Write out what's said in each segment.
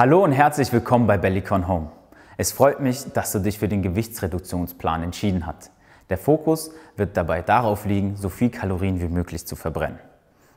Hallo und herzlich willkommen bei Bellycon Home. Es freut mich, dass du dich für den Gewichtsreduktionsplan entschieden hast. Der Fokus wird dabei darauf liegen, so viel Kalorien wie möglich zu verbrennen.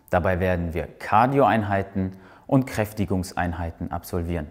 Dabei werden wir Cardio-Einheiten und Kräftigungseinheiten absolvieren.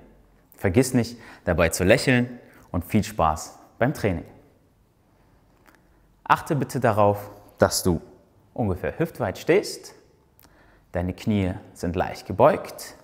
Vergiss nicht, dabei zu lächeln und viel Spaß beim Training. Achte bitte darauf, dass du ungefähr hüftweit stehst, deine Knie sind leicht gebeugt,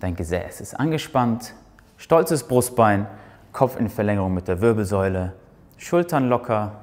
dein Gesäß ist angespannt, stolzes Brustbein, Kopf in Verlängerung mit der Wirbelsäule, Schultern locker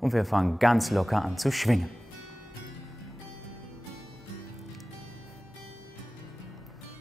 und wir fangen ganz locker an zu schwingen.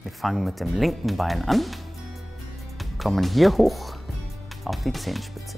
Wir fangen mit dem linken Bein an, kommen hier hoch auf die Zehenspitze.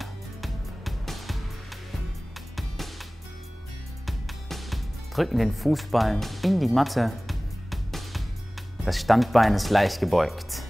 Drücken den Fußballen in die Matte. Das Standbein ist leicht gebeugt.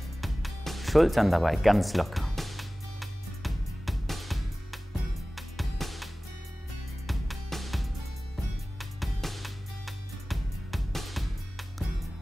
Schultern dabei ganz locker.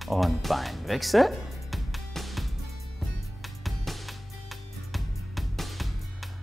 Und Beinwechsel.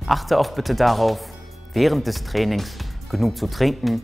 Achte auch bitte darauf, während des Trainings genug zu trinken,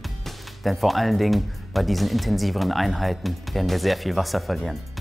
denn vor allen Dingen bei diesen intensiveren Einheiten werden wir sehr viel Wasser verlieren.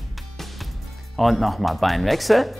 Und nochmal Beinwechsel.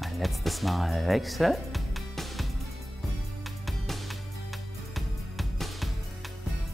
Ein letztes Mal Wechsel.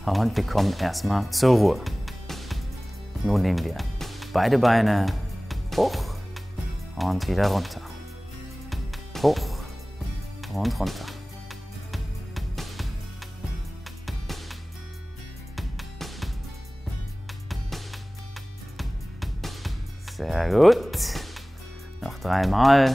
Und wir kommen erstmal zur Ruhe. Nun nehmen wir beide Beine hoch und wieder runter. Hoch und runter. Sehr gut. Noch dreimal.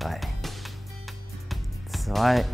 Drei, zwei,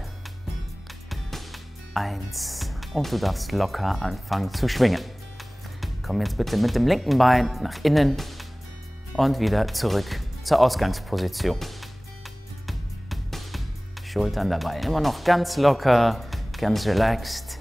eins. Und du darfst locker anfangen zu schwingen. Komm jetzt bitte mit dem linken Bein nach innen und wieder zurück zur Ausgangsposition. Schultern dabei immer noch ganz locker, ganz relaxed.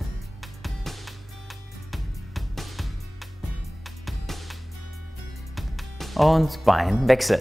Und Beinwechsel.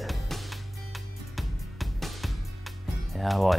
Jawohl.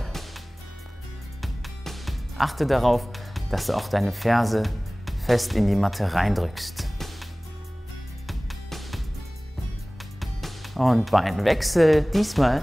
Achte darauf, dass du auch deine Ferse fest in die Matte reindrückst. Und Beinwechsel, diesmal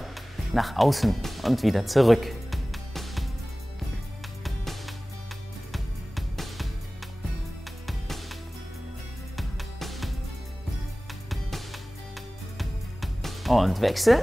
nach außen und wieder zurück. Und Wechsel.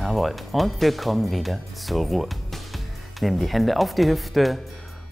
Jawohl. Und wir kommen wieder zur Ruhe. Nehmen die Hände auf die Hüfte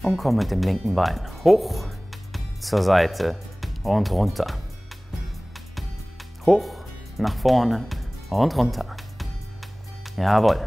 und kommen mit dem linken Bein hoch, zur Seite und runter. Hoch, nach vorne und runter. Jawohl.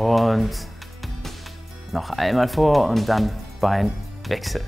Und noch einmal vor und dann Beinwechsel.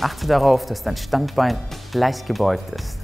Achte darauf, dass dein Standbein leicht gebeugt ist.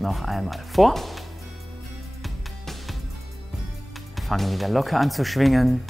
Noch einmal vor. Fange wieder locker an zu schwingen.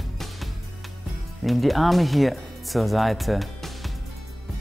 Nimm die Arme hier zur Seite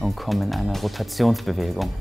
und komm in eine Rotationsbewegung.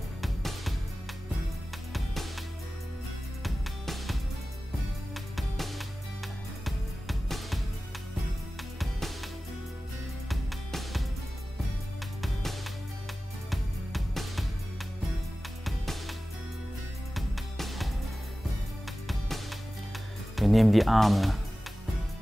Wir nehmen die Arme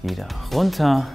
wieder runter,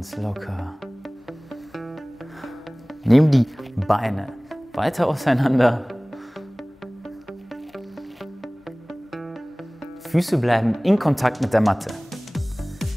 ganz locker. Nehmen die Beine weiter auseinander. Füße bleiben in Kontakt mit der Matte.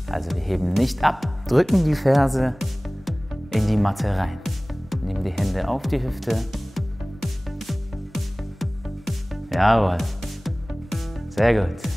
Also wir heben nicht ab, drücken die Ferse in die Matte rein. Nehmen die Hände auf die Hüfte. Jawohl. Sehr gut.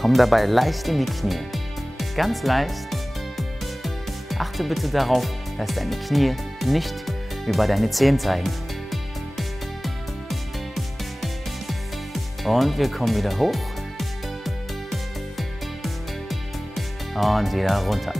Komm dabei leicht in die Knie. Ganz leicht. Achte bitte darauf, dass deine Knie nicht über deine Zehen zeigen. Und wir kommen wieder hoch. Und wieder runter.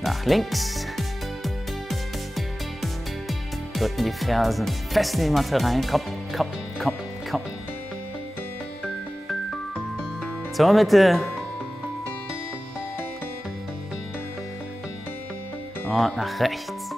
Nach links. Drücken die Fersen fest in die Matte rein. Komm, komm, komm, komm. Zur Mitte. Und nach rechts.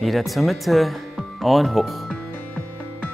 Wieder zur Mitte und hoch.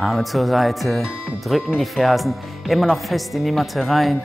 Arme zur Seite, wir drücken die Fersen immer noch fest in die Matte rein.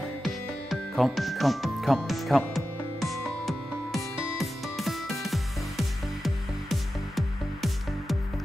Komm, komm, komm, komm.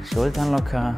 Schultern locker.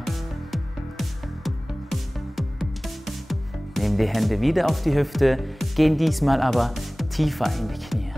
Nehmen die Hände wieder auf die Hüfte, gehen diesmal aber tiefer in die Knie.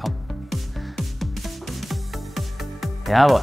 Komm. Jawohl.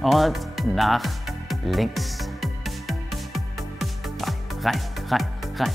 Und nach links. Rein, rein, rein.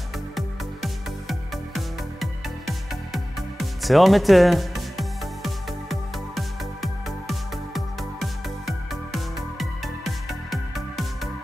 Zur Mitte.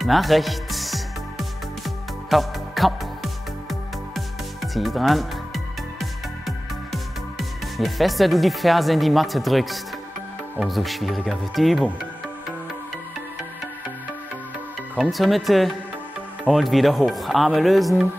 Nach rechts. Komm, komm. Zieh dran. Je fester du die Ferse in die Matte drückst, umso schwieriger wird die Übung. Komm zur Mitte und wieder hoch. Arme lösen.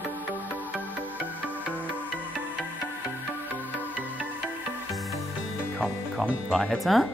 Komm, komm, weiter.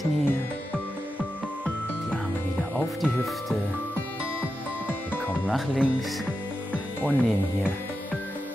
Knie. Die Arme wieder auf die Hüfte nach links und nehmen hier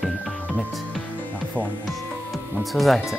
den Arm mit nach vorne und zur Seite.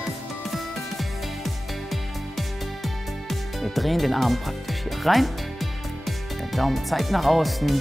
Wir drehen den Arm praktisch hier rein. Der Daumen zeigt nach außen.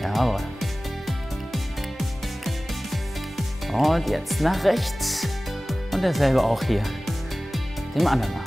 Jawohl. Und jetzt nach rechts. Und dasselbe auch hier. Dem anderen Arm.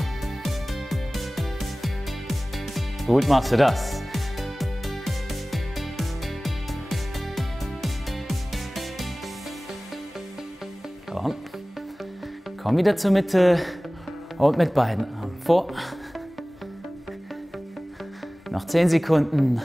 Gut machst du das. Komm. Komm wieder zur Mitte und mit beiden Armen vor. Noch 10 Sekunden.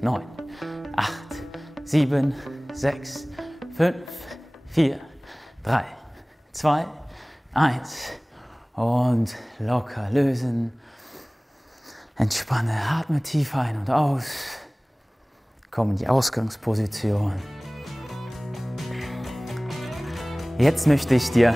9, 8, 7, 6, 5, 4, 3, 2, 1. Und locker lösen. Entspanne, atme tief ein und aus. Komm in die Ausgangsposition. Jetzt möchte ich dir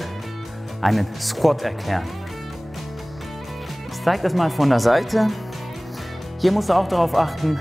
einen Squat erklären. Ich zeige das mal von der Seite. Hier musst du auch darauf achten,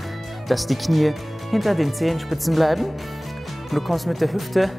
dass die Knie hinter den Zehenspitzen bleiben. Und du kommst mit der Hüfte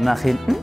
nach hinten.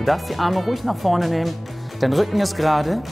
Du darfst die Arme ruhig nach vorne nehmen. Dein Rücken ist gerade.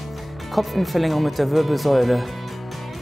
Kopf in Verlängerung mit der Wirbelsäule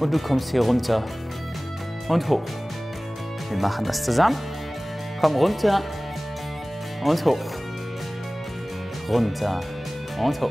und du kommst hier runter und hoch. Wir machen das zusammen. Komm runter und hoch. Runter und hoch.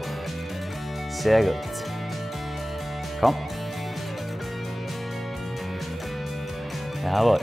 Sehr gut. Komm. Jawohl.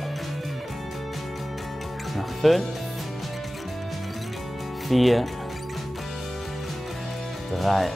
Noch fünf, vier, drei,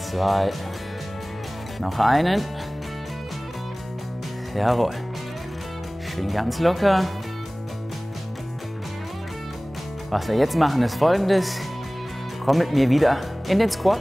zwei, noch einen. Jawohl. Schwing ganz locker. Was wir jetzt machen ist folgendes. Komm mit mir wieder in den Squat.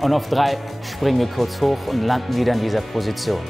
Und auf drei springen wir kurz hoch und landen wieder in dieser Position.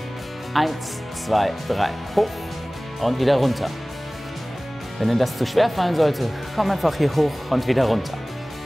Eins, zwei, drei, hoch und wieder runter. Wenn dir das zu schwer fallen sollte, komm einfach hier hoch und wieder runter.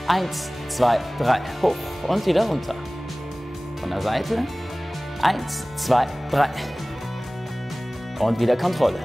Eins, zwei, drei, hoch und wieder runter. Von der Seite. Eins, zwei, drei. Und wieder Kontrolle.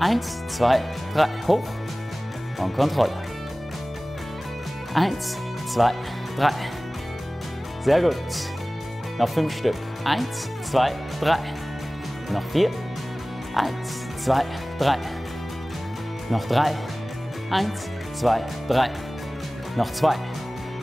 Eins, zwei, drei, hoch und Kontrolle. Eins, zwei, drei. Sehr gut. Noch fünf Stück. Eins, zwei, drei. Noch vier. Eins, zwei, drei. Noch drei. Eins, zwei, drei. Noch zwei.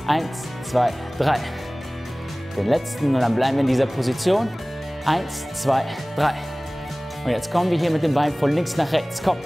Eins, zwei, drei. Den letzten und dann bleiben wir in dieser Position. Eins, zwei, drei. Und jetzt kommen wir hier mit dem Bein von links nach rechts. Komm.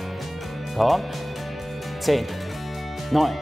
Komm. Zehn, neun,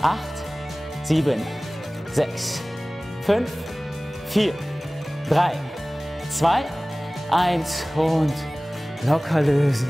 acht, sieben, sechs, fünf, vier, drei, zwei, eins und locker lösen.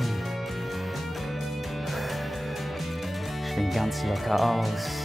Schwing ganz locker aus.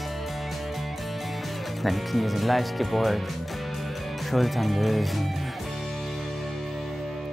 Deine Knie sind leicht gebeugt. Schultern lösen.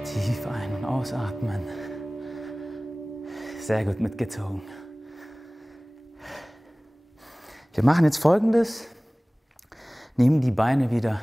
Tief ein- und ausatmen. Sehr gut mitgezogen. Wir machen jetzt folgendes. Nehmen die Beine wieder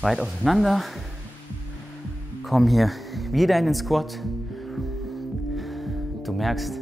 weit auseinander. Kommen hier wieder in den Squat. Du merkst,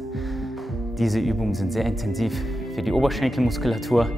diese Übungen sind sehr intensiv für die Oberschenkelmuskulatur.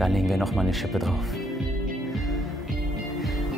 Da legen wir noch mal eine Schippe drauf.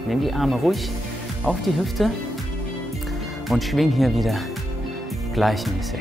Nimm die Arme ruhig auf die Hüfte und schwing hier wieder gleichmäßig.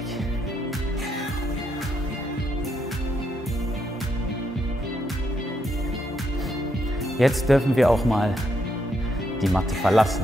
Jetzt dürfen wir auch mal die Matte verlassen.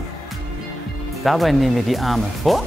Dabei nehmen wir die Arme vor.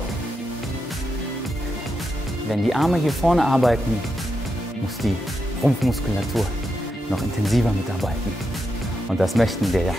Wenn die Arme hier vorne arbeiten, muss die Rumpfmuskulatur noch intensiver mitarbeiten. Und das möchten wir ja.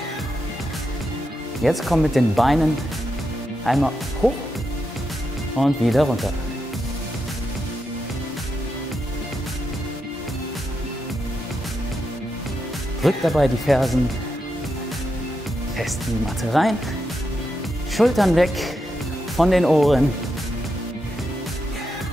Jetzt kommen mit den Beinen einmal hoch und wieder runter. Drückt dabei die Fersen fest in die Matte rein. Schultern weg von den Ohren.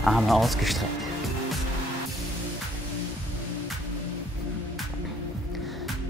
Arme ausgestreckt.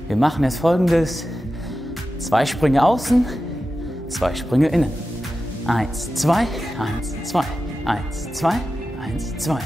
Wir machen jetzt folgendes. Zwei Sprünge außen, zwei Sprünge innen. Eins, zwei, eins, zwei, eins, zwei, eins, zwei.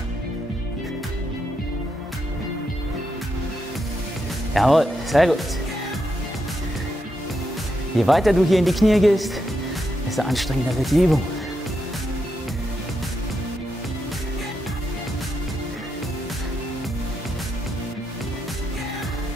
Jawohl, sehr gut. Je weiter du hier in die Knie gehst, desto anstrengender wird die Übung.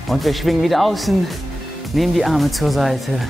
Und wir schwingen wieder außen, nehmen die Arme zur Seite.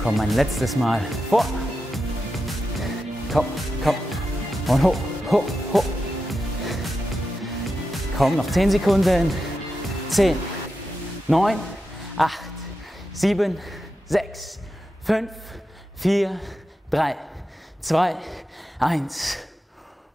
Komm, ein letztes Mal vor. Komm, komm. Und hoch, hoch, hoch. Komm, noch 10 Sekunden. 10, 9, 8, 7, 6, 5, 4, 3, 2, 1.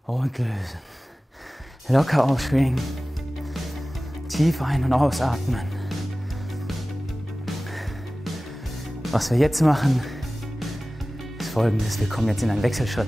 Und lösen. Locker aufschwingen. Tief ein- und ausatmen. Was wir jetzt machen, ist folgendes. Wir kommen jetzt in einen Wechselschritt.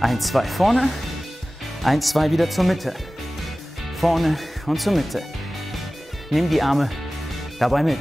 Eins, zwei vorne, eins, zwei wieder zur Mitte. Vorne und zur Mitte. Nimm die Arme dabei mit.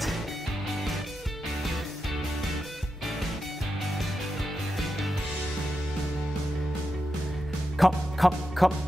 Komm, komm, komm.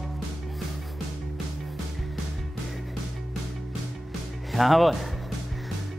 Jawohl.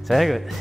Sehr gut.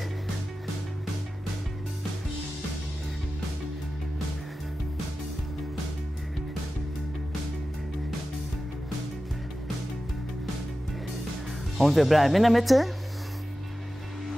Und wir bleiben in der Mitte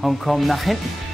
und kommen nach hinten.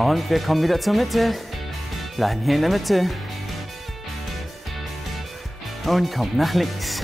Und wir kommen wieder zur Mitte, bleiben hier in der Mitte und kommen nach links.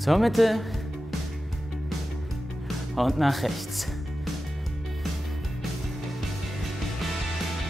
Zur Mitte und nach rechts.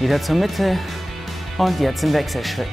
Wieder zur Mitte und jetzt im Wechselschritt.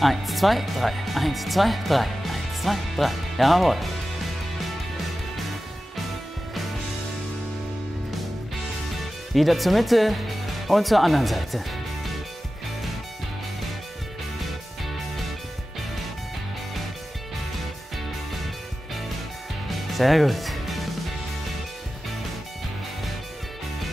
Eins, zwei, drei, eins, zwei, drei, eins, zwei, drei. Jawohl. Wieder zur Mitte und zur anderen Seite. Sehr gut.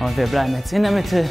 Und wir bleiben jetzt in der Mitte,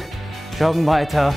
joggen weiter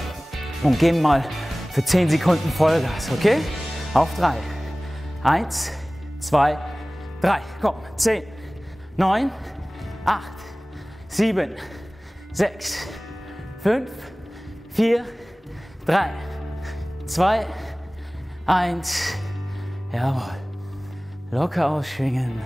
und geben mal für 10 Sekunden Vollgas, okay? Auf drei. Eins, zwei, drei. Komm, zehn, neun, acht, sieben, sechs, fünf, vier, drei, zwei, eins. Jawohl. Locker ausschwingen.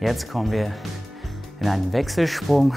Jetzt kommen wir in einen Wechselsprung.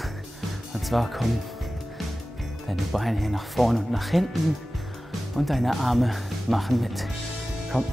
Und zwar kommen deine Beine hier nach vorne und nach hinten und deine Arme machen mit. Komm.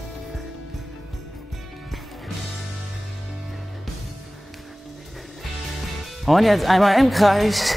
Und jetzt einmal im Kreis.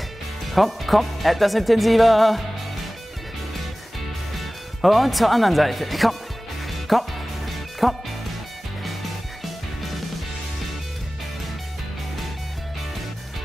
Komm, komm, etwas intensiver. Und zur anderen Seite. Komm, komm, komm.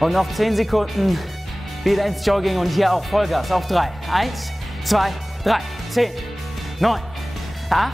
Und noch 10 Sekunden wieder ins Jogging und hier auch Vollgas auf 3. 1, 2, 3, 10, 9, 8,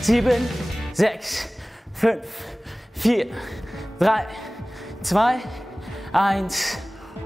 7, 6, 5, 4, 3, 2, 1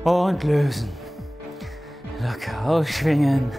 und lösen. Locker ausschwingen.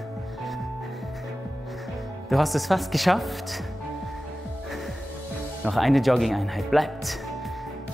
Du hast es fast geschafft. Noch eine Jogging-Einheit bleibt.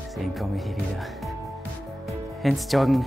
Deswegen kommen wir hier wieder ins Joggen.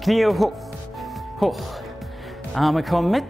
Knie hoch, hoch. Arme kommen mit.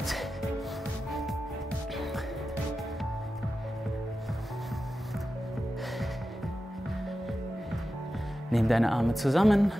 Nimm deine Arme zusammen,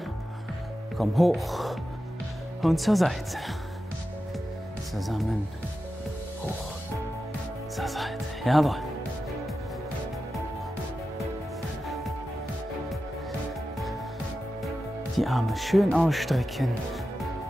komm hoch und zur Seite. Zusammen, hoch, zur Seite. Jawohl. Die Arme schön ausstrecken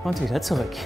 und wieder zurück.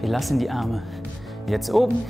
Wir lassen die Arme jetzt oben,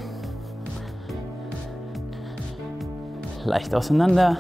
leicht auseinander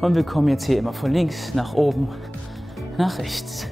und wir kommen jetzt hier immer von links nach oben, nach rechts.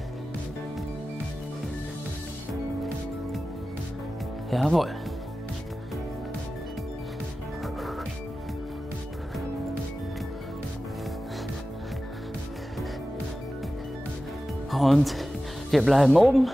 Jawohl. Und wir bleiben oben,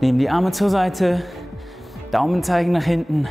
nehmen die Arme zur Seite, Daumen zeigen nach hinten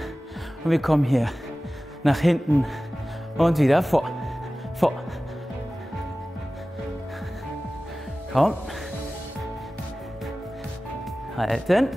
und wir kommen hier nach hinten und wieder vor. Vor. Komm. Halten.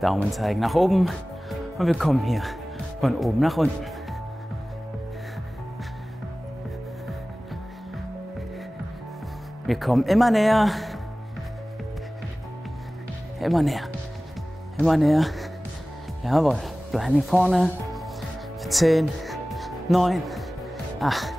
Daumen zeigen nach oben und wir kommen hier von oben nach unten. Wir kommen immer näher, immer näher, immer näher. Jawohl, bleiben hier vorne. Für 10, 9, 8,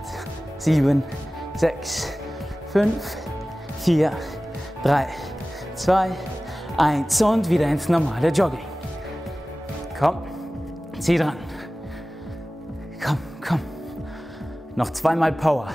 7, 6, 5, 4, 3, 2, 1 und wieder ins normale Jogging. Komm, zieh dran. Komm, komm. Noch zweimal Power.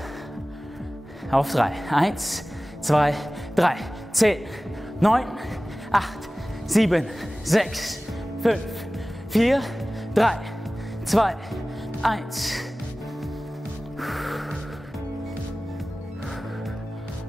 Auf drei. Eins, zwei, drei. Zehn, neun, acht, sieben, sechs, fünf, vier, drei, zwei, eins.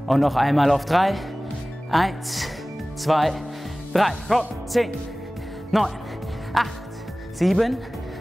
Und noch einmal auf drei. Eins, zwei, drei. Komm, zehn, neun, acht, sieben,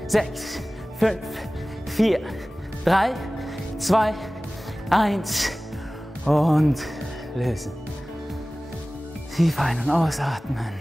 sechs, fünf, vier, drei, zwei, eins und lösen. Tief ein- und ausatmen.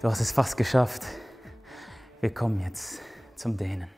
Du hast es fast geschafft. Wir kommen jetzt zum Dehnen.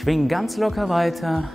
Schwing ganz locker weiter,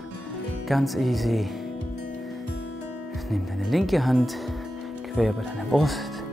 ganz easy. Nimm deine linke Hand quer über deine Brust.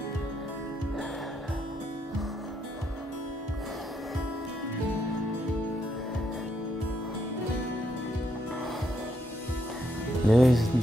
Lösen,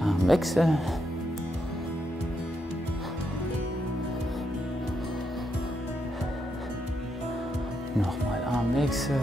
Armwechsel. Nochmal Armwechsel.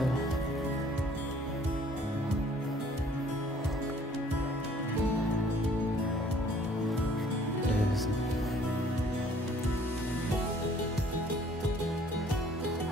Lösen.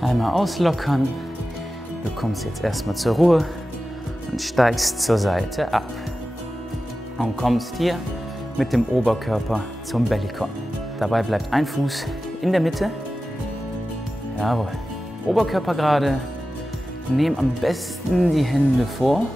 Einmal auslockern. Du kommst jetzt erstmal zur Ruhe und steigst zur Seite ab. Und kommst hier mit dem Oberkörper zum Bellycon. Dabei bleibt ein Fuß in der Mitte. Jawohl. Oberkörper gerade. Nehm am besten die Hände vor.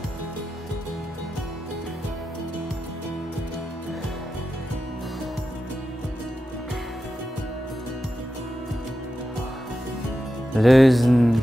Lösen.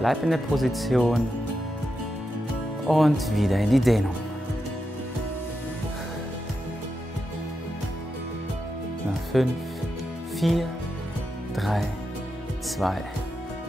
Bleib in der Position und wieder in die Dehnung. Nach fünf, vier, drei, zwei,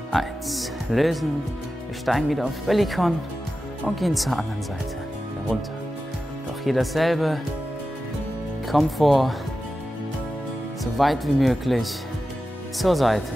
eins. Lösen. Wir steigen wieder aufs Bellycon und gehen zur anderen Seite. Runter. Doch hier dasselbe. Komfort. So weit wie möglich zur Seite.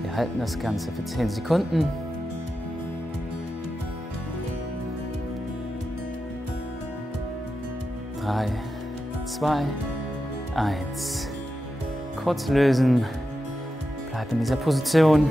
Wir halten das Ganze für 10 Sekunden. Drei, zwei, eins. Kurz lösen. Bleib in dieser Position.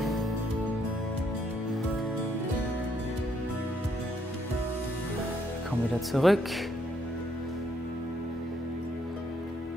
Komm wieder zurück.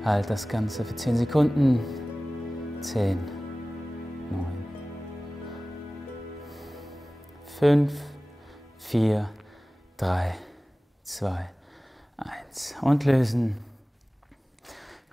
Halt das Ganze für 10 Sekunden. 10, 9, 5, 4, 3, 2, 1. Und lösen.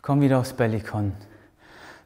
Komm wieder aufs Bellycon.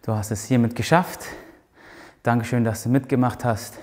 Du hast es hiermit geschafft. Dankeschön, dass du mitgemacht hast.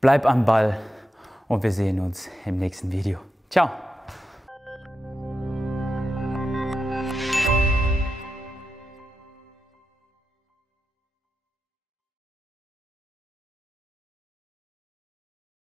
Bleib am Ball und wir sehen uns im nächsten Video. Ciao!